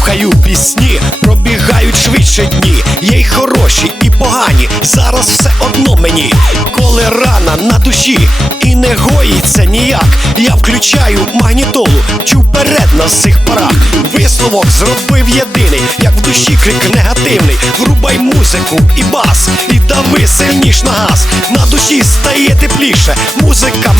слухаю пісні, пробігають швидше дні, є й хороші, і погані. Зараз все одно мені, коли рана на душі і не гоїться ніяк. Я включаю магнітолу, чу перед на цих парах. Висновок зробив єдиний, як в душі крик негативний. Врубай музику і бас, і дави сильніш на газ. На душі стає тепліше, музика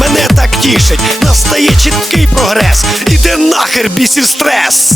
мене так тішить, настає чіткий прогрес. Іде нахер бісів стрес.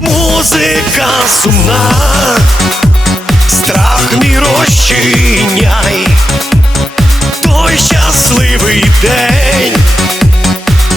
Музика сумна, страх мій розчиняй, той щасливий день,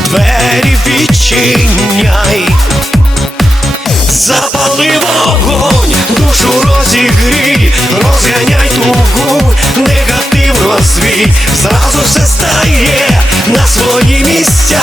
двері відчиняй, запали вогонь, душу розігрій, розганяй тугу, негатив розвій, зразу все стає на свої місця,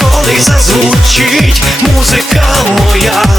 коли зазвучить музика моя.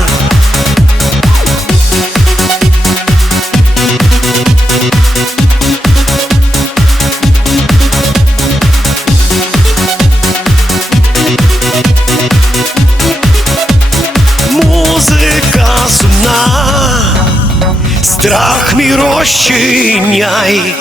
Страх мій розчиняй,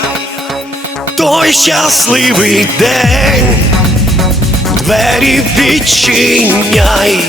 той щасливий день, двері відчиняй,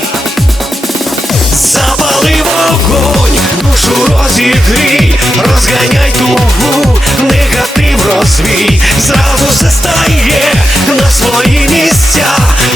запали вогонь, душу розігрій, розганяй тугу, негатив розвій, зразу все стає на свої місця,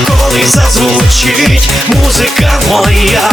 коли зазвучить музика моя.